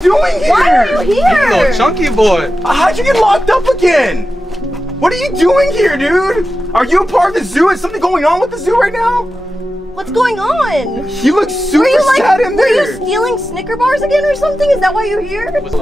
doing here? Why are you here? Little chunky boy. How'd you get locked up again? What are you doing here, dude? Are you a part of the zoo? Is something going on with the zoo right now? What's going on? He looks super Were you like, sad in there. were you stealing Snicker bars again or something? Is that why you're here? What's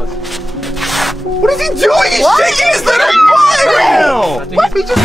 he doing? He's What? shaking his little butt right now. What? He just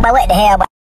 But what the hell?